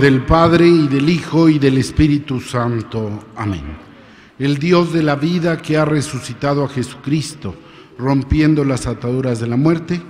Del Padre y del Hijo y del Espíritu Santo. Amén. El Dios de la vida que ha resucitado a Jesucristo, rompiendo las ataduras de la muerte,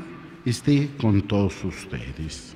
esté con todos ustedes.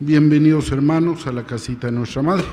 Bienvenidos hermanos a la casita de nuestra Madre.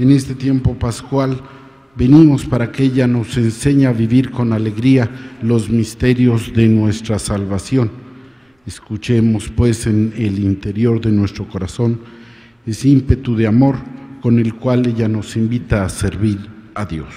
En este tiempo pascual venimos para que ella nos enseñe a vivir con alegría los misterios de nuestra salvación Escuchemos pues en el interior de nuestro corazón ese ímpetu de amor con el cual ella nos invita a servir a Dios.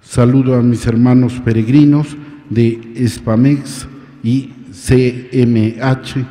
Saludo a mis hermanos peregrinos de Espamex y CMH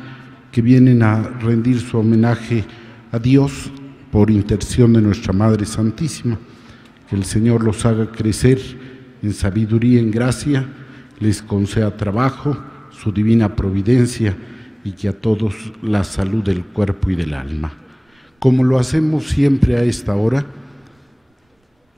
que vienen a rendir su homenaje a Dios por intercesión de nuestra Madre Santísima. Que el Señor los haga crecer en sabiduría, en gracia, les conceda trabajo su divina providencia y que a todos la salud del cuerpo y del alma. Como lo hacemos siempre a esta hora,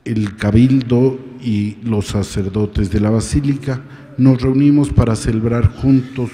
el cabildo y los sacerdotes de la basílica nos reunimos para celebrar juntos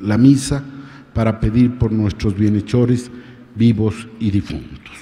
la misa, para pedir por nuestros bienhechores vivos y difuntos.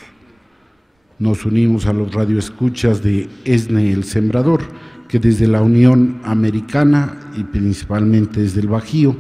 Nos unimos a los radioescuchas de ESNE el Sembrador, que desde la Unión Americana y principalmente desde el Bajío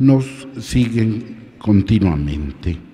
nos siguen continuamente.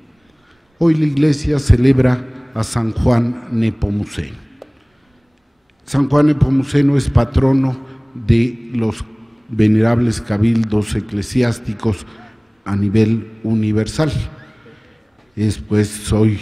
Hoy la iglesia celebra a San Juan Nepomuceno. San Juan Nepomuceno es patrono de los venerables cabildos eclesiásticos a nivel universal. Es pues hoy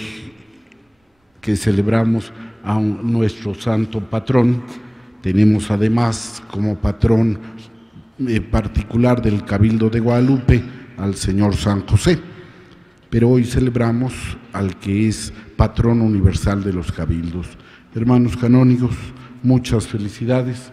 que celebramos a nuestro santo patrón, tenemos además como patrón eh, particular del Cabildo de Guadalupe al señor San José, pero hoy celebramos al que es patrón universal de los cabildos. Hermanos canónigos, muchas felicidades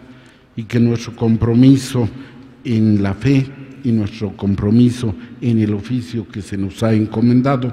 y que nuestro compromiso en la fe y nuestro compromiso en el oficio que se nos ha encomendado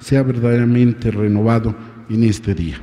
sea verdaderamente renovado en este día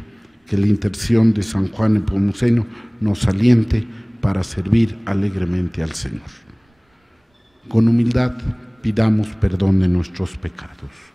que la intercesión de San Juan Nepomuceno nos aliente para servir alegremente al Señor. Con humildad pidamos perdón de nuestros pecados.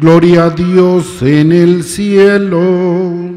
Gloria a Dios en el cielo.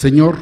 Señor,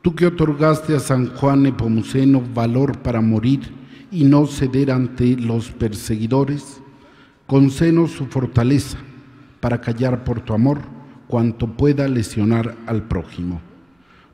tú que otorgaste a San Juan Nepomuceno valor para morir y no ceder ante los perseguidores, concénos su fortaleza para callar por tu amor cuanto pueda lesionar al prójimo.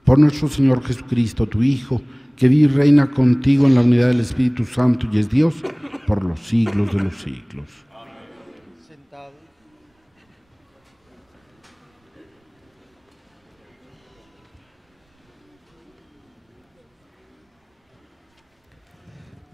Por nuestro Señor Jesucristo, tu Hijo, que vive y reina contigo en la unidad del Espíritu Santo y es Dios por los siglos de los siglos.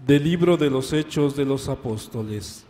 Del libro de los Hechos de los Apóstoles.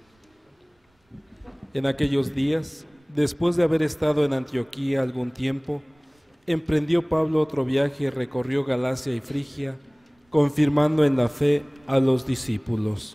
En aquellos días, después de haber estado en Antioquía algún tiempo, emprendió Pablo otro viaje y recorrió Galacia y Frigia, confirmando en la fe a los discípulos.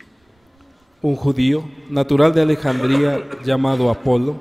Un judío, natural de Alejandría, llamado Apolo,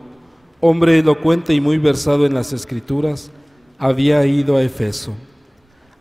hombre elocuente y muy versado en las escrituras, había ido a Efeso.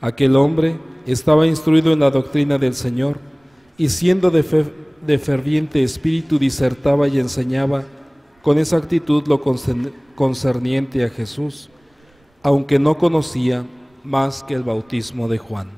Aquel hombre estaba instruido en la doctrina del Señor y siendo de, ferviente espíritu disertaba y enseñaba con esa actitud lo concerniente a Jesús, aunque no conocía más que el bautismo de Juan.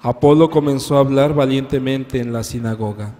Apolo comenzó a hablar valientemente en la sinagoga.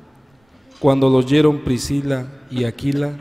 Cuando lo oyeron Priscila y Aquila,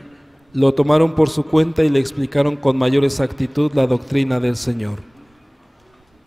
lo tomaron por su cuenta y le explicaron con mayor exactitud la doctrina del Señor.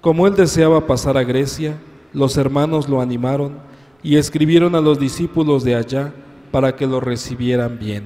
Como él deseaba pasar a Grecia, los hermanos lo animaron y escribieron a los discípulos de allá para que lo recibieran bien.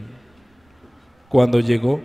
Cuando llegó,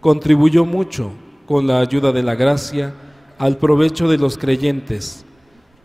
contribuyó mucho, con la ayuda de la gracia, al provecho de los creyentes,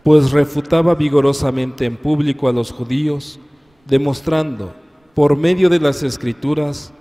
pues refutaba vigorosamente en público a los judíos, demostrando, por medio de las escrituras,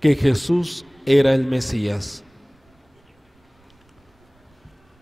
que Jesús era el Mesías.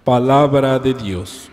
Palabra de Dios.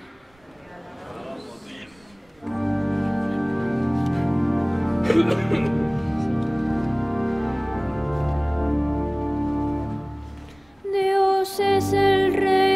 Dios es el Rey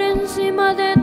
encima de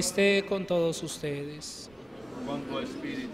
esté con todos ustedes. Con tu espíritu.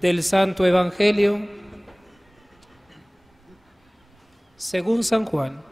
Del Santo Evangelio, según San Juan.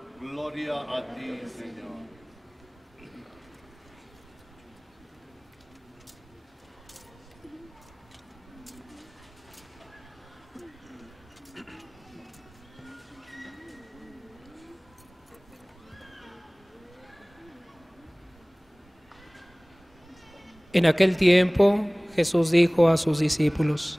En aquel tiempo Jesús dijo a sus discípulos,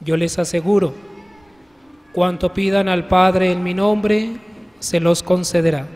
yo les aseguro, cuanto pidan al Padre en mi nombre, se los concederá.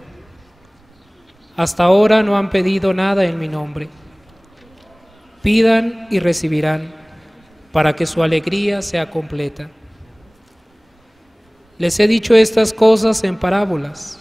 Hasta ahora no han pedido nada en mi nombre. Pidan y recibirán, para que su alegría sea completa. Les he dicho estas cosas en parábolas,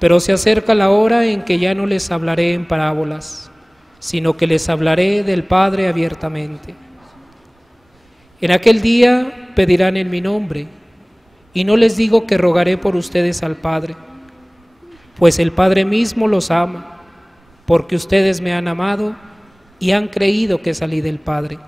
pero se acerca la hora en que ya no les hablaré en parábolas sino que les hablaré del Padre abiertamente. En aquel día pedirán en mi nombre, y no les digo que rogaré por ustedes al Padre, pues el Padre mismo los ama, porque ustedes me han amado y han creído que salí del Padre.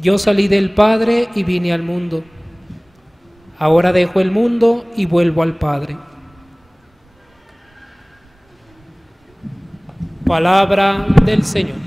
Yo salí del Padre y vine al mundo. Ahora dejo el mundo y vuelvo al Padre. Palabra del Señor.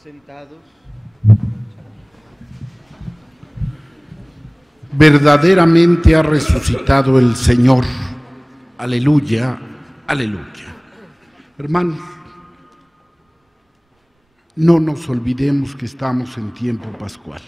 Sentados. Verdaderamente ha resucitado el Señor. Aleluya. Aleluya. Hermanos, no nos olvidemos que estamos en tiempo pascual.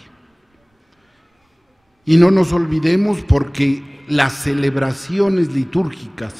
Y no nos olvidemos porque las celebraciones litúrgicas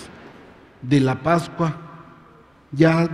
de la Pascua ya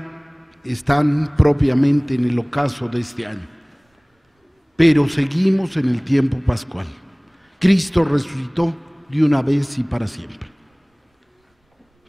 están propiamente en el ocaso de este año. Pero seguimos en el tiempo pascual. Cristo resucitó de una vez y para siempre.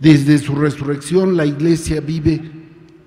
Desde su resurrección la iglesia vive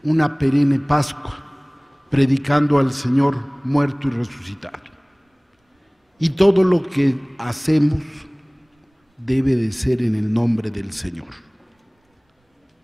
una perenne Pascua, predicando al Señor muerto y resucitado. Y todo lo que hacemos debe de ser en el nombre del Señor.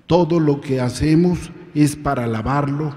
Todo lo que hacemos es para alabarlo,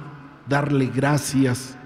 darle gracias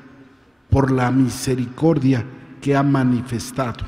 por la misericordia que ha manifestado,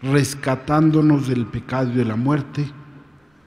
rescatándonos del pecado y de la muerte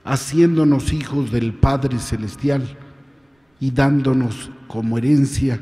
haciéndonos hijos del Padre Celestial y dándonos como herencia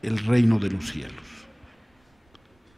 el reino de los cielos.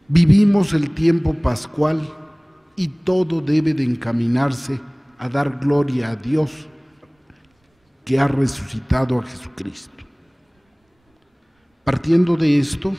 Vivimos el tiempo pascual y todo debe de encaminarse a dar gloria a Dios que ha resucitado a Jesucristo. Partiendo de esto,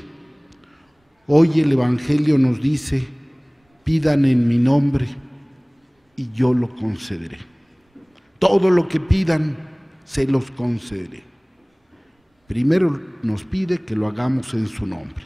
hoy el Evangelio nos dice, pidan en mi nombre y yo lo concederé. Todo lo que pidan, se los concederé. Primero nos pide que lo hagamos en su nombre.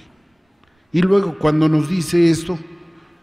Y luego cuando nos dice esto,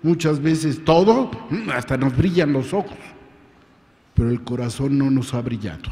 muchas veces todo, hasta nos brillan los ojos, pero el corazón no nos ha brillado.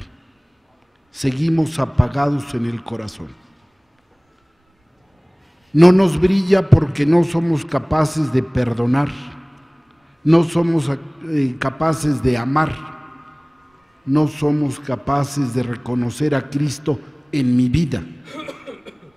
Seguimos apagados en el corazón. No nos brilla porque no somos capaces de perdonar, no somos eh, capaces de amar no somos capaces de reconocer a Cristo en mi vida.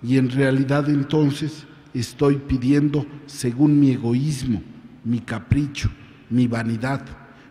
Y en realidad entonces estoy pidiendo según mi egoísmo, mi capricho, mi vanidad,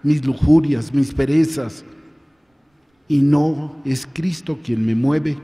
mis lujurias, mis perezas. Y no es Cristo quien me mueve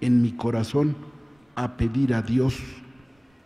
en mi corazón a pedir a Dios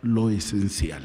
lo esencial.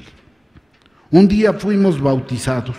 Un día fuimos bautizados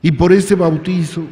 y por ese bautizo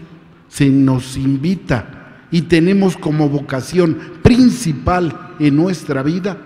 se nos invita y tenemos como vocación principal en nuestra vida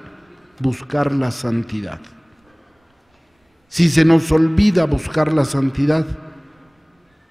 buscar la santidad. Si se nos olvida buscar la santidad,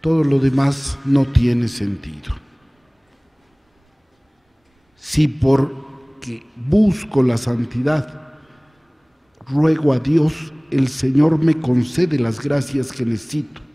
todo lo demás no tiene sentido. Si porque busco la santidad, ruego a Dios, el Señor me concede las gracias que necesito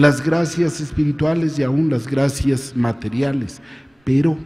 las gracias espirituales y aún las gracias materiales, pero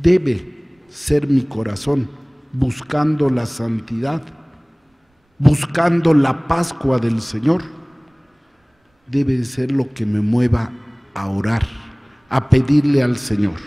debe ser mi corazón buscando la santidad, buscando la Pascua del Señor. Debe ser lo que me mueva a orar, a pedirle al Señor.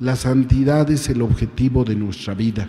La santidad es el objetivo de nuestra vida.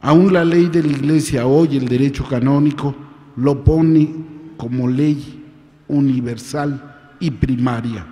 Aún la ley de la Iglesia hoy, el derecho canónico, lo pone como ley universal y primaria.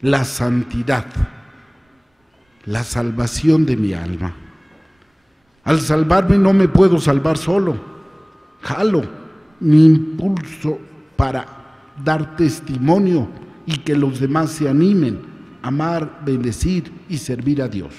La santidad, la salvación de mi alma. Al salvarme no me puedo salvar solo. Jalo mi impulso para dar testimonio y que los demás se animen, a amar, bendecir y servir a Dios.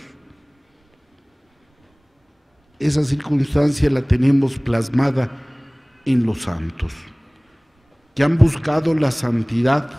Esa circunstancia la tenemos plasmada en los santos, que han buscado la santidad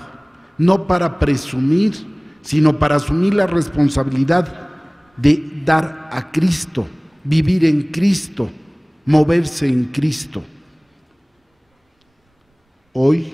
no para presumir, sino para asumir la responsabilidad de dar a Cristo, vivir en Cristo, moverse en Cristo. Hoy,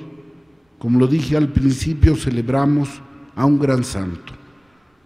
como lo dije al principio, celebramos a un gran santo,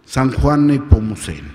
San Juan Nepomuceno,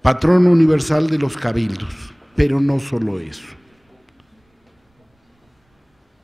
patrono universal de los cabildos, pero no solo eso.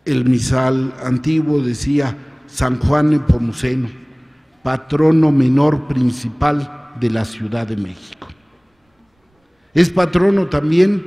El misal antiguo decía San Juan Nepomuceno, patrono menor principal de la Ciudad de México. Es patrono también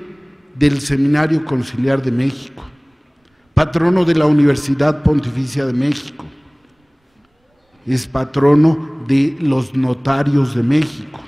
del Seminario Conciliar de México, patrono de la Universidad Pontificia de México, es patrono de los notarios de México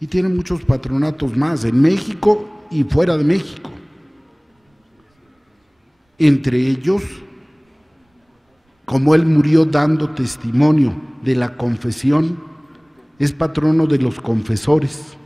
y tiene muchos patronatos más en México y fuera de México. Entre ellos, como él murió dando testimonio de la confesión, es patrono de los confesores,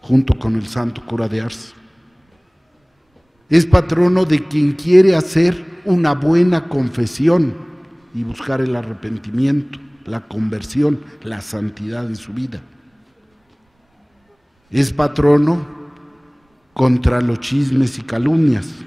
junto con el santo cura de Ars. Es patrono de quien quiere hacer una buena confesión y buscar el arrepentimiento, la conversión, la santidad de su vida. Es patrono contra los chismes y calumnias.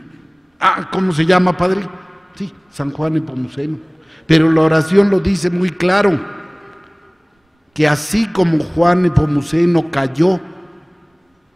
Ah, ¿cómo se llama, padre? Sí, San Juan Nepomuceno. Pero la oración lo dice muy claro, que así como Juan Nepomuceno cayó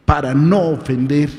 para no ofender,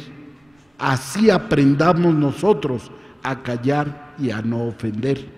así aprendamos nosotros a callar y a no ofender.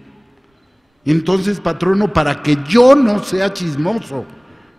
Entonces, patrono, para que yo no sea chismoso,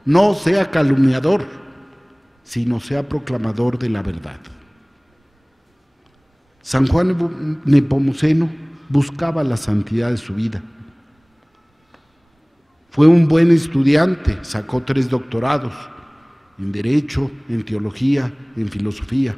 no sea calumniador, sino sea proclamador de la verdad. San Juan Nepomuceno buscaba la santidad de su vida. Fue un buen estudiante, sacó tres doctorados en Derecho, en Teología, en Filosofía.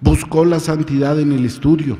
Buscó la santidad en el estudio.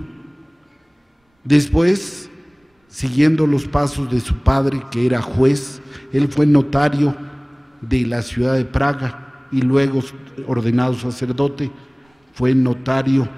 Después, siguiendo los pasos de su padre, que era juez, él fue notario de la ciudad de Praga y luego ordenado sacerdote, fue notario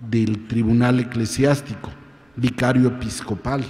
del tribunal eclesiástico, vicario episcopal,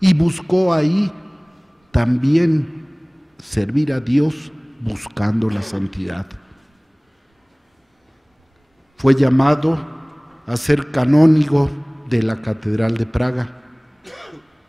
y buscó ahí también servir a Dios buscando la santidad. Fue llamado a ser canónigo de la Catedral de Praga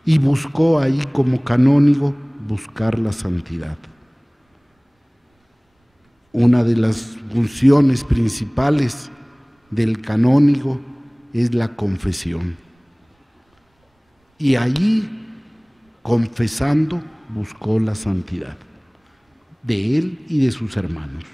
y buscó ahí como canónigo buscar la santidad. Una de las funciones principales del canónigo es la confesión. Y allí, confesando, buscó la santidad de él y de sus hermanos.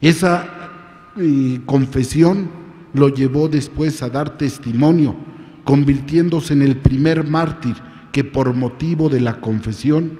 Esa eh, confesión lo llevó después a dar testimonio, convirtiéndose en el primer mártir que por motivo de la confesión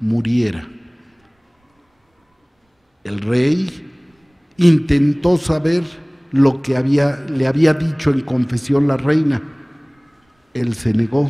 muriera. El rey intentó saber lo que había, le había dicho en confesión la reina. Él se negó.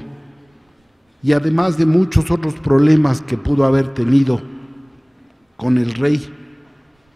Y además de muchos otros problemas que pudo haber tenido con el rey,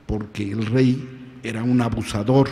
porque el rey era un abusador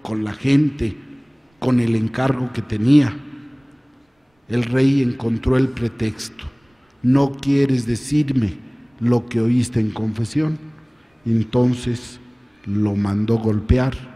con la gente, con el encargo que tenía. El rey encontró el pretexto. No quieres decirme lo que oíste en confesión. Entonces lo mandó golpear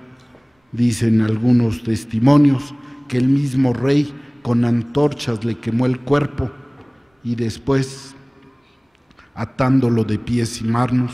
Dicen algunos testimonios que el mismo rey con antorchas le quemó el cuerpo y después, atándolo de pies y manos,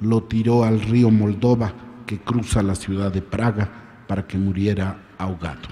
lo tiró al río Moldova que cruza la ciudad de Praga para que muriera ahogado.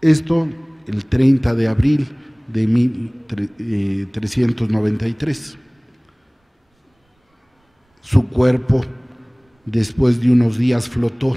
Esto el 30 de abril de 1393. Su cuerpo después de unos días flotó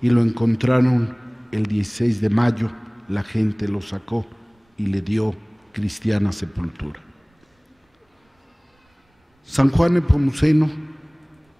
y lo encontraron el 16 de mayo. La gente lo sacó y le dio cristiana sepultura. San Juan Epomuceno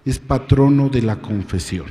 es patrono de la confesión.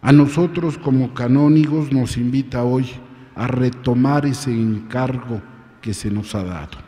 A nosotros como canónigos nos invita hoy a retomar ese encargo que se nos ha dado.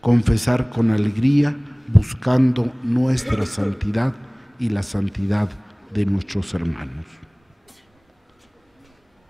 Confesar con alegría, buscando nuestra santidad y la santidad de nuestros hermanos.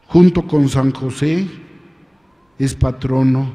Junto con San José es patrono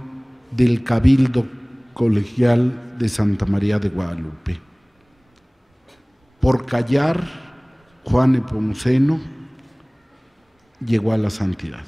del Cabildo Colegial de Santa María de Guadalupe. Por callar, Juan Epomuceno llegó a la santidad.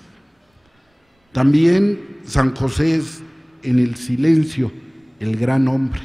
También San José es en el silencio el gran hombre,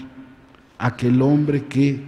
aquel hombre que,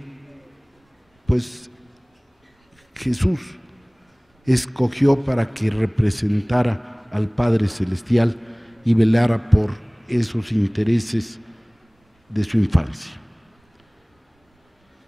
pues, Jesús escogió para que representara al Padre Celestial y velara por esos intereses de su infancia.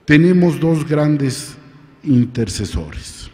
Tenemos dos grandes intercesores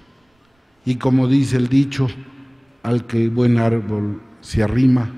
y como dice el dicho, al que buen árbol se arrima,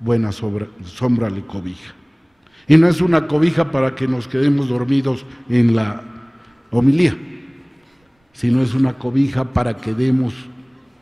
buena sombra le cobija. Y no es una cobija para que nos quedemos dormidos en la homilía, sino es una cobija para que demos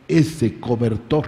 ese cobertor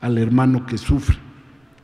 al hermano que sufre,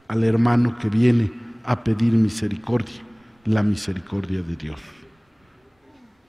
al hermano que viene a pedir misericordia, la misericordia de Dios.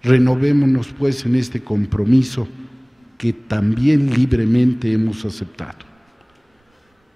Renovémonos pues en este compromiso que también libremente hemos aceptado.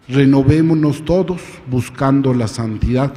Renovémonos todos buscando la santidad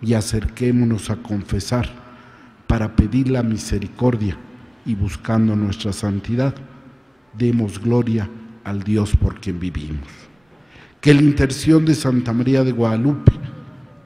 y acerquémonos a confesar para pedir la misericordia y buscando nuestra santidad, demos gloria al Dios por quien vivimos. Que la intercesión de Santa María de Guadalupe,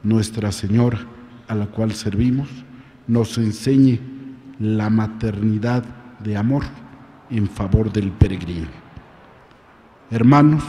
Nuestra Señora, a la cual servimos, nos enseñe la maternidad de amor en favor del peregrino. Hermanos,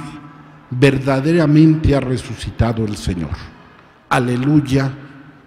verdaderamente ha resucitado el Señor. Aleluya,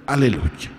aleluya.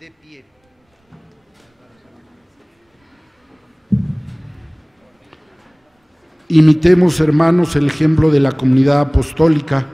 De pie. Imitemos, hermanos, el ejemplo de la comunidad apostólica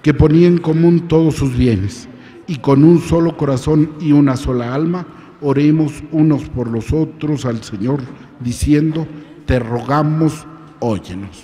que ponía en común todos sus bienes y con un solo corazón y una sola alma, oremos unos por los otros al Señor, diciendo, te rogamos, óyenos.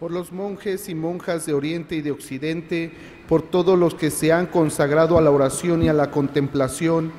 Por los monjes y monjas de Oriente y de Occidente, por todos los que se han consagrado a la oración y a la contemplación,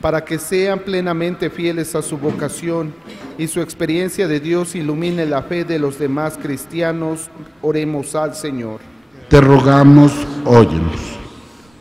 para que sean plenamente fieles a su vocación y su experiencia de Dios ilumine la fe de los demás cristianos, oremos al Señor. Te rogamos, óyenos.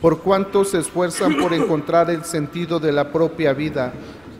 Por cuantos se esfuerzan por encontrar el sentido de la propia vida,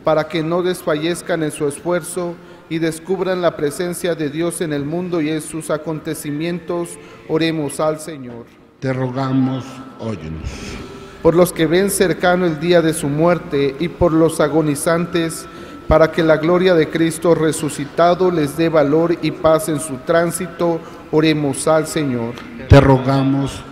para que no desfallezcan en su esfuerzo y descubran la presencia de Dios en el mundo y en sus acontecimientos, oremos al Señor. Te rogamos, óyenos por los que ven cercano el día de su muerte y por los agonizantes, para que la gloria de Cristo resucitado les dé valor y paz en su tránsito, oremos al Señor. Te rogamos,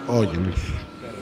óyenos.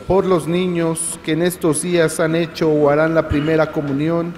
Por los niños que en estos días han hecho o harán la primera comunión,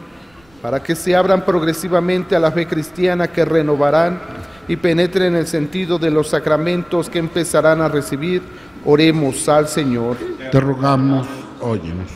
para que se abran progresivamente a la fe cristiana que renovarán y penetren el sentido de los sacramentos que empezarán a recibir, oremos al Señor. Te rogamos, óyenos.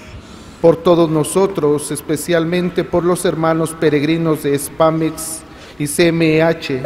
Por todos nosotros, especialmente por los hermanos peregrinos de Spamex y CMH,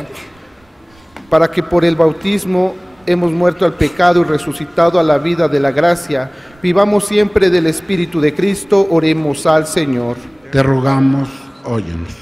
para que por el bautismo hemos muerto al pecado y resucitado a la vida de la gracia, vivamos siempre del Espíritu de Cristo, oremos al Señor. Te rogamos, óyenos.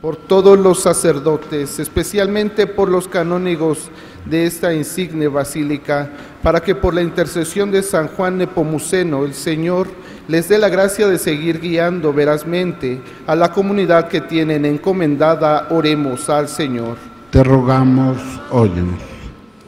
Por todos los sacerdotes, especialmente por los canónigos de esta insigne basílica, para que por la intercesión de San Juan Nepomuceno, el Señor les dé la gracia de seguir guiando verazmente a la comunidad que tienen encomendada, oremos al Señor. Te rogamos, óyenos.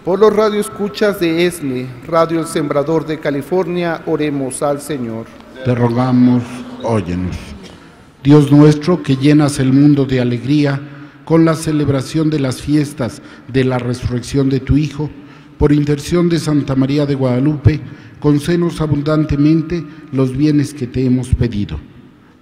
Por los radioescuchas de ESNE, Radio El Sembrador de California, oremos al Señor. Te rogamos, óyenos. Dios nuestro, que llenas el mundo de alegría con la celebración de las fiestas de la resurrección de tu Hijo, por intercesión de Santa María de Guadalupe, concédenos abundantemente los bienes que te hemos pedido.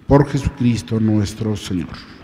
Por Jesucristo nuestro Señor.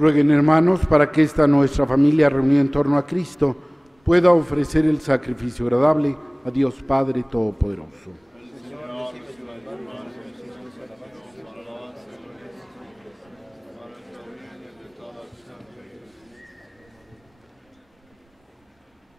Rueguen hermanos para que esta nuestra familia reunida en torno a Cristo pueda ofrecer el sacrificio agradable a Dios Padre Todopoderoso.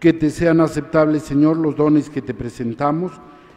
Que te sean aceptables, Señor, los dones que te presentamos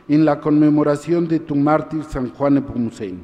en la conmemoración de tu mártir San Juan Nepomuceno,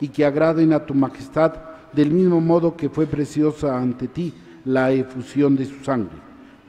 y que agraden a tu majestad del mismo modo que fue preciosa ante ti la efusión de su sangre.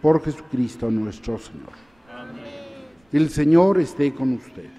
Por Jesucristo nuestro Señor. El Señor esté con ustedes.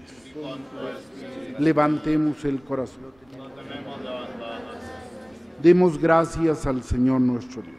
Levantemos el corazón. Demos gracias al Señor nuestro Dios.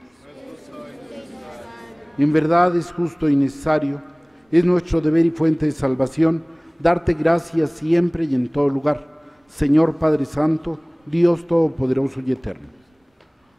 En verdad es justo y necesario, es nuestro deber y fuente de salvación, darte gracias siempre y en todo lugar, Señor Padre Santo, Dios Todopoderoso y Eterno.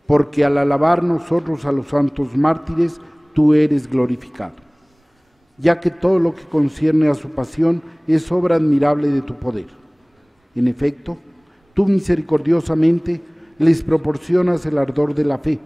Porque al alabar nosotros a los santos mártires, tú eres glorificado, ya que todo lo que concierne a su pasión es obra admirable de tu poder. En efecto, tú misericordiosamente les proporcionas el ardor de la fe,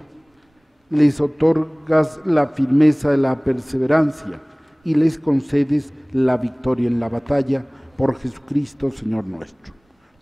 les otorgas la firmeza de la perseverancia y les concedes la victoria en la batalla por Jesucristo, Señor nuestro.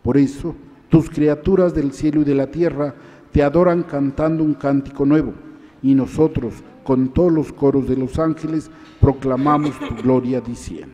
Por eso, tus criaturas del cielo y de la tierra te adoran cantando un cántico nuevo, y nosotros, con todos los coros de los ángeles, proclamamos tu gloria diciendo.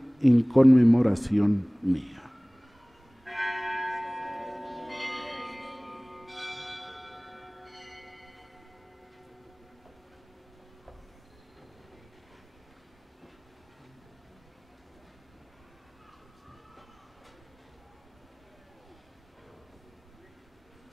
en conmemoración mía.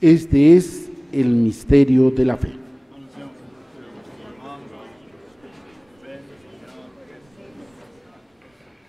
Este es el misterio de la fe.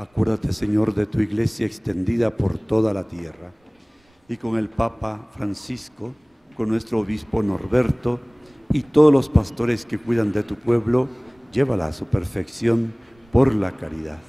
Acuérdate, Señor, de tu iglesia extendida por toda la tierra y con el Papa Francisco, con nuestro obispo Norberto y todos los pastores que cuidan de tu pueblo, llévala a su perfección por la caridad.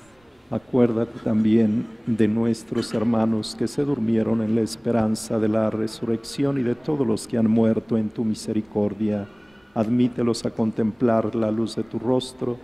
Acuérdate también de nuestros hermanos que se durmieron en la esperanza de la resurrección y de todos los que han muerto en tu misericordia. Admítelos a contemplar la luz de tu rostro.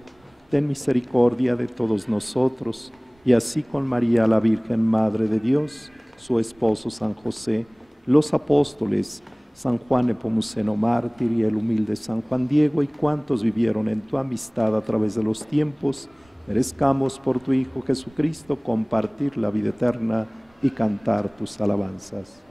Ten misericordia de todos nosotros y así con María la Virgen Madre de Dios, su esposo San José, los apóstoles, San Juan Epomuceno mártir y el humilde San Juan Diego y cuantos vivieron en tu amistad a través de los tiempos, merezcamos por tu Hijo Jesucristo compartir la vida eterna y cantar tus alabanzas.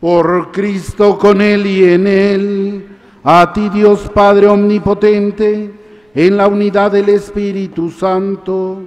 Por Cristo con Él y en Él, a ti Dios Padre Omnipotente, en la unidad del Espíritu Santo,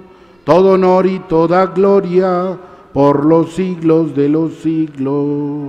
todo honor y toda gloria por los siglos de los siglos.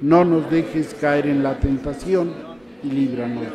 no nos dejes caer en la tentación y líbranos.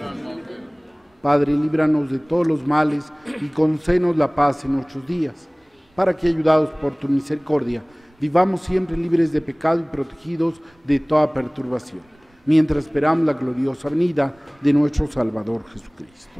Padre, líbranos de todos los males y concédenos la paz en nuestros días, para que, ayudados por tu misericordia, vivamos siempre libres de pecado y protegidos de toda perturbación, mientras esperamos la gloriosa venida de nuestro Salvador Jesucristo.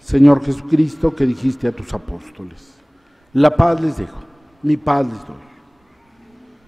Señor Jesucristo, que dijiste a tus apóstoles, la paz les dejo mi paz les doy.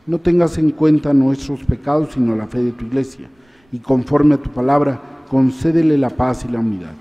No tengas en cuenta nuestros pecados, sino la fe de tu iglesia, y conforme a tu palabra, concédele la paz y la unidad.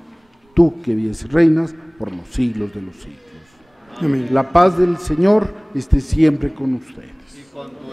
Tú que vives y reinas por los siglos de los siglos. Amén. La paz del Señor esté siempre con ustedes.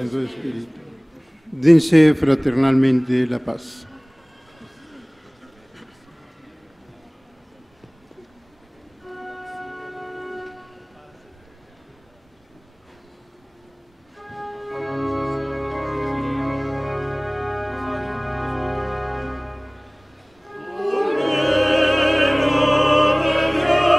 En tu espíritu. Dense fraternalmente la paz.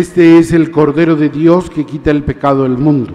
Este es el Cordero de Dios que quita el pecado del mundo.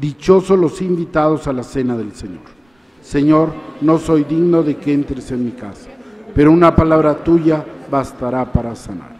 Dichosos los invitados a la cena del Señor. Señor, no soy digno de que entres en mi casa, pero una palabra tuya bastará para sanar.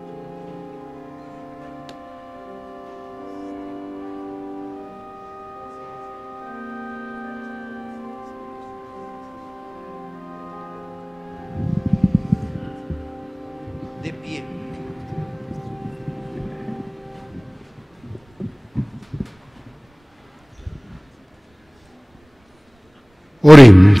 Oremos.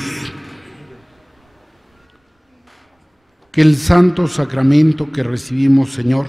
Que el santo sacramento que recibimos, Señor,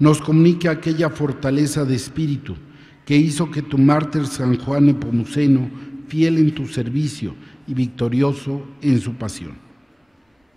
nos comunique aquella fortaleza de espíritu que hizo que tu mártir San Juan Nepomuceno, fiel en tu servicio y victorioso en su pasión.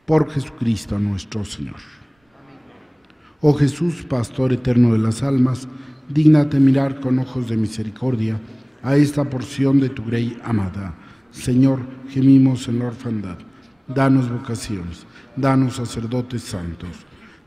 Por Jesucristo nuestro Señor. Oh Jesús, Pastor eterno de las almas, dígnate mirar con ojos de misericordia a esta porción de tu grey amada. Señor, gemimos en la orfandad. Danos vocaciones, danos sacerdotes santos.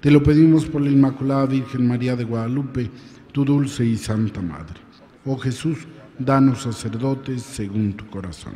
Te lo pedimos por la Inmaculada Virgen María de Guadalupe, tu dulce y santa Madre. Oh Jesús, danos sacerdotes según tu corazón.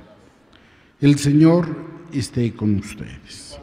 El Señor esté con ustedes.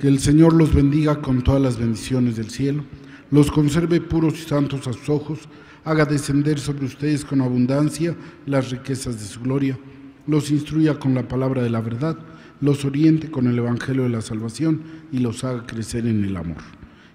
Que el Señor los bendiga con todas las bendiciones del cielo, los conserve puros y santos a sus ojos, haga descender sobre ustedes con abundancia las riquezas de su gloria, los instruya con la palabra de la verdad, los oriente con el Evangelio de la Salvación y los haga crecer en el amor.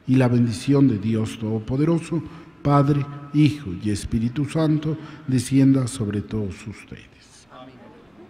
Y la bendición de Dios Todopoderoso, Padre, Hijo y Espíritu Santo, descienda sobre todos ustedes.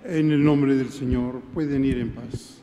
En el nombre del Señor, pueden ir en paz.